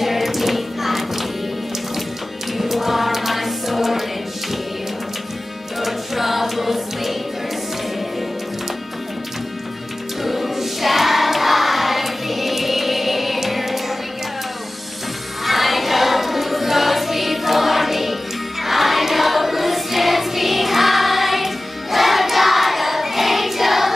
underneath my feet. You are my sword and shield. Your troubles leave.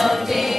melody.